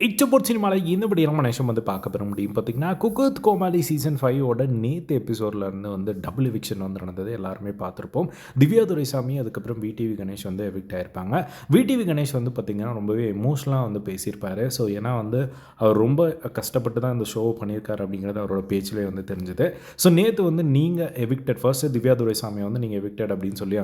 இச்சப்போட் சினிமாவில் இந்தபடி நம்ம நேஷம் வந்து பார்க்க பெற முடியும். பார்த்திங்கன்னா குகுத் கோமாளி சீசன் ஃபைவோட நேற்று எபிசோட்லேருந்து வந்து டபுள் எவிக்ஷன் வந்து நடந்தது. எல்லாருமே பார்த்துருப்போம். திவ்யா துரைசாமி அதுக்கப்புறம் விடிவி கணேஷ் வந்து எவிக்ட் ஆயிருப்பாங்க. விடிவி கணேஷ் வந்து பார்த்திங்கன்னா ரொம்பவே எமோஷ்னலாக வந்து பேசியிருப்பார். ஸோ ஏன்னா வந்து அவர் ரொம்ப கஷ்டப்பட்டு தான் இந்த ஷோ பண்ணியிருக்காரு அப்படிங்கிறது அவரோட பேச்சிலே வந்து தெரிஞ்சுது. ஸோ நேற்று வந்து நீங்கள் எவிக்டட் ஃபர்ஸ்ட்டு திவ்யா துரைசாமியை வந்து நீங்கள் எவிக்டட் அப்படின்னு சொல்லி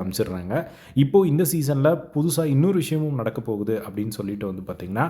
அனுப்பிச்சிடுறாங்க. இப்போது இந்த சீசனில் புதுசாக இன்னொரு விஷயமும் நடக்க போகுது அப்படின்னு சொல்லிட்டு வந்து பார்த்திங்கன்னா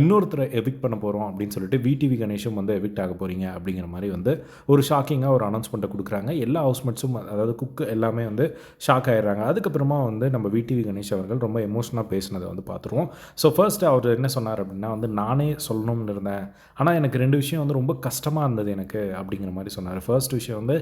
இன்னொரு ஒருத்தரை எவிக்ட் பண்ண போகிறோம் அப்படின்னு சொல்லிட்டு விடிவி கணேஷும் வந்து எவிக்ட் ஆக போகிறீங்க அப்படிங்கிற மாதிரி வந்து ஒரு ஷாக்கிங்காக ஒரு அனௌன்ஸ்மெண்ட்டை கொடுக்குறாங்க. எல்லா ஹவுஸ்மேட்ஸும் அதாவது குக்கு எல்லாமே வந்து ஷாக் ஆயிடுறாங்க. அதுக்கப்புறமா வந்து நம்ம விடிவி கணேஷ் அவர்கள் ரொம்ப எமோஷனாக பேசினதை வந்து பார்த்துருவோம். ஸோ ஃபர்ஸ்ட் அவர் என்ன சொன்னார் அப்படின்னா வந்து நானே சொல்லணும்னு இருந்தேன். ஆனால் எனக்கு ரெண்டு விஷயம் வந்து ரொம்ப கஷ்டமாக இருந்தது எனக்கு அப்படிங்கிற மாதிரி சொன்னார். ஃபர்ஸ்ட் விஷயம் வந்து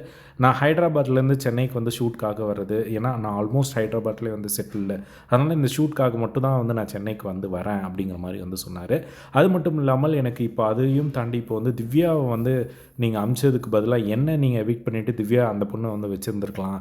நான் ஹைதராபாத்லேருந்து சென்னைக்கு வந்து ஷூட்காக வர்றது. ஏன்னா நான் ஆல்மோஸ்ட் ஹைதராபாத்லேயே வந்து செட்டில் அதனால் இந்த ஷூட்காக மட்டும் தான் வந்து நான் சென்னைக்கு வந்து வரேன் அப்படிங்கிற மாதிரி வந்து சொன்னார். அது மட்டும் இல்லாமல் எனக்கு இப்போ அதையும் தாண்டி இப்போ வந்து திவ்யாவை வந்து நீங்கள் அமிச்சதுக்கு பதிலாக என்ன நீங்கள் எவிக் பண்ணிவிட்டு திவ்யா அந்த பொண்ணை வந்து வச்சுருந்துருக்கலாம்.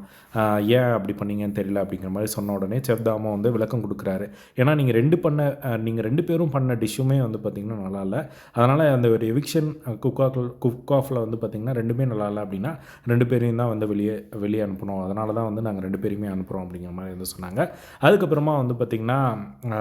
ஏன் அப்படி பண்ணீங்கன்னு தெரியல அப்படிங்கிற மாதிரி சொன்ன உடனே செவ்தாமா வந்து விளக்கம் கொடுக்குறாரு. ஏன்னா நீங்கள் ரெண்டு பண்ண நீங்கள் ரெண்டு பேரும் பண்ண டிஷ்ஷுமே வந்து பார்த்திங்கன்னா நல்லா இல்லை. அதனால் அந்த ஒரு எவிக்ஷன் குக்காக்கில் குக் ஆஃபில் வந்து பார்த்திங்கன்னா ரெண்டுமே நல்லா இல்லை அப்படின்னா ரெண்டு பேரையும் தான் வந்து வெளியே வெளியே அனுப்பணும். அதனால தான் வந்து நாங்கள் ரெண்டு பேருமே அனுப்புகிறோம் அப்படிங்கிற மாதிரி வந்து சொன்னாங்க. அதுக்கப்புறமா வந்து பார்த்திங்கன்னா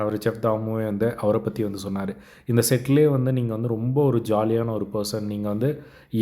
அவர் செப்தாமுவே வந்து அவரை பற்றி வந்து சொன்னார். இந்த செட்லேயே வந்து நீங்கள் வந்து ரொம்ப ஒரு ஜாலியான ஒரு பர்சன் நீங்கள் வந்து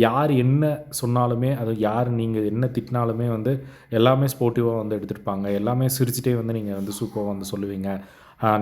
யார் என்ன சொன்னாலுமே அது யார் நீங்கள் என்ன திட்டினாலுமே வந்து எல்லாமே ஸ்போர்ட்டிவாக வந்து எடுத்துருப்பாங்க. எல்லாமே சிரிச்சிட்டே வந்து நீங்கள் வந்து சூப்பராக வந்து சொல்லுவீங்க.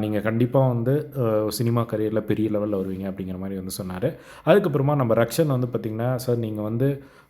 நீங்கள் கண்டிப்பாக வந்து சினிமா கரியரில் பெரிய லெவலில் வருவீங்க அப்படிங்கிற மாதிரி வந்து சொன்னார். அதுக்கப்புறமா நம்ம ரக்ஷன் வந்து பார்த்திங்கன்னா சார் நீங்கள் வந்து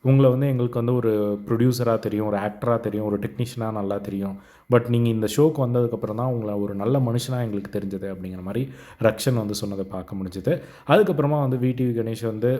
உங்களை வந்து எங்களுக்கு வந்து ஒரு ப்ரொடியூசராக தெரியும் ஒரு ஆக்டராக தெரியும் ஒரு டெக்னீஷியனாக நல்லா தெரியும். பட் நீங்கள் இந்த ஷோக்கு வந்ததுக்கப்புறம் தான் உங்களை ஒரு நல்ல மனுஷனாக எங்களுக்கு தெரிஞ்சது அப்படிங்கிற மாதிரி ரக்ஷன் வந்து சொன்னதை பார்க்க முடிஞ்சுது. அதுக்கப்புறமா வந்து விடிவி கணேஷ் வந்து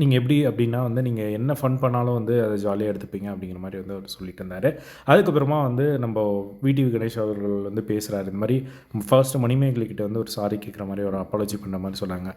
நீங்கள் எப்படி அப்படின்னா வந்து நீங்கள் என்ன ஃபன் பண்ணாலும் வந்து அதை ஜாலியாக எடுத்துப்பீங்க அப்படிங்கிற மாதிரி வந்து அவர் சொல்லிட்டு இருந்தார். அதுக்கப்புறமா வந்து நம்ம விடிவி கணேஷ் அவர்கள் வந்து பேசுகிறாரு இந்த மாதிரி ஃபர்ஸ்ட் மணிமேகலை கிட்ட வந்து ஒரு சாரி கேட்குற மாதிரி ஒரு அப்பாலஜி பண்ணுற மாதிரி சொன்னாங்க.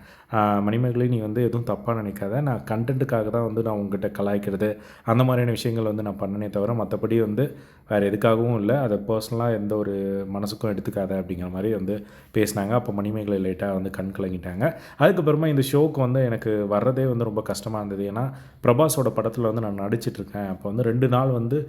மணிமேகலை நீ வந்து எதுவும் தப்பாக நினைக்காத. நான் கண்டென்ட்டுக்காக தான் வந்து நான் உங்ககிட்ட கலாய்க்கிறது. அந்த மாதிரியான விஷயங்கள் வந்து நான் பண்ணனே தவிர மற்றபடி வந்து வேறு எதுக்காகவும் இல்லை. அதை பர்சனலாக எந்த ஒரு மனசுக்கும் எடுத்துக்காத அப்படிங்கிற மாதிரி வந்து பேசினாங்க. அப்போ மணிமேகலை லேட்டாக வந்து கண் கலங்கிட்டாங்க. அதுக்கப்புறமா இந்த ஷோக்கு வந்து எனக்கு வர்றதே வந்து ரொம்ப கஷ்டமாக இருந்தது. ஏன்னா பிரபாஸோட படத்தில் வந்து நான் நடிச்சிட்ருக்கேன் அப்போ வந்து ரெண்டு நாள் வந்து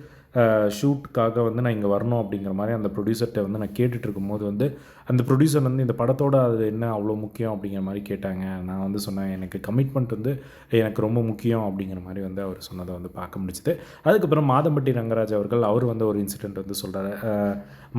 ஷூட்டுக்காக வந்து நான் இங்கே வரணும் அப்படிங்கிற மாதிரி அந்த ப்ரொடியூசர்கிட்ட வந்து நான் கேட்டுட்டு இருக்கும்போது வந்து அந்த ப்ரொடியூசர் வந்து இந்த படத்தோட அது என்ன அவ்வளோ முக்கியம் அப்படிங்கிற மாதிரி கேட்டாங்க. நான் வந்து சொன்னேன் எனக்கு கமிட்மெண்ட் வந்து எனக்கு ரொம்ப முக்கியம் அப்படிங்கிற மாதிரி வந்து அவர் சொன்னதை வந்து பார்க்க முடிச்சுது அதுக்கப்புறம் மாதம்பட்டி ரங்கராஜ் அவர்கள் அவர் வந்து ஒரு இன்சிடெண்ட் வந்து சொல்கிறாரு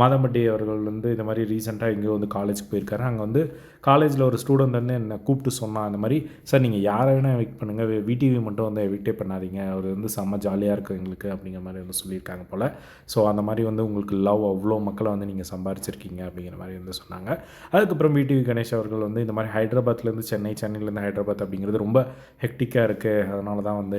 மாதம்பட்டி அவர்கள் வந்து இந்த மாதிரி ரீசெண்டாக எங்கேயோ வந்து காலேஜுக்கு போயிருக்காரு. அங்கே வந்து காலேஜில் ஒரு ஸ்டூடெண்ட் வந்து என்னை கூப்பிட்டு சொன்னான் அந்த மாதிரி சார் நீங்கள் யாரை வேணால் எவிக்ட் பண்ணுங்கள் விடிவி மட்டும் வந்து எவிக்டே பண்ணாதீங்க. அவர் வந்து செம்ம ஜாலியாக இருக்கும் எங்களுக்கு அப்படிங்கிற மாதிரி வந்து சொல்லியிருக்காங்க போல். ஸோ அந்த மாதிரி வந்து உங்களுக்கு லவ் அவ்வளோ மக்களை வந்து நீங்கள் சம்பாரிச்சிருக்கீங்க அப்படிங்கிற மாதிரி வந்து சொன்னாங்க. அதுக்கப்புறம் விடிவி கணேஷ் அவர்கள் வந்து இந்த மாதிரி ஹைதராபாத்லேருந்து சென்னை சென்னையிலேருந்து ஹைதராபாத் அப்படிங்கிறது ரொம்ப ஹெக்டிக்காக இருக்குது அதனால தான் வந்து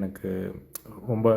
எனக்கு ரொம்ப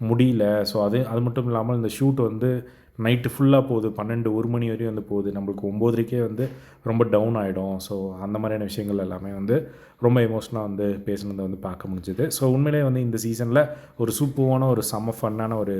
முடியல. ஸோ அது அது மட்டும் இல்லாமல் இந்த ஷூட் வந்து நைட்டு ஃபுல்லாக போகுது. பன்னெண்டு ஒரு மணி வரையும் வந்து போகுது. நம்மளுக்கு ஒம்போதரைக்கே வந்து ரொம்ப டவுன் ஆகிடும் ஸோ அந்த மாதிரியான விஷயங்கள் எல்லாமே வந்து ரொம்ப எமோஷனாக வந்து பேசினதை வந்து பார்க்க முடிஞ்சுது. ஸோ உண்மையிலே வந்து இந்த சீசனில் ஒரு சூப்பரான ஒரு செம்ம ஃபன்னான ஒரு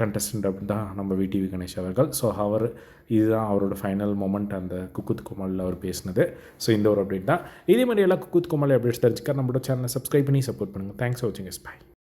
கண்டஸ்டன்ட் அப்படின்னு தான் நம்ம விடிவி கணேஷ் அவர்கள். ஸோ அவர் இதுதான் அவரோட ஃபைனல் மொமெண்ட் அந்த குக்குத் குமாலில் அவர் பேசினது. ஸோ இந்த ஒரு அப்டேட் தான். இதே மாதிரி எல்லாம் குக்குத் குமாலி அப்டேட்ஸ் தெரிஞ்சுக்க நம்மளோட சேனலை சப்ஸ்கிரைப் பண்ணி சப்போர்ட் பண்ணுங்கள் தேங்க்ஸ் ஃபார் வாட்சிங் எஸ் பை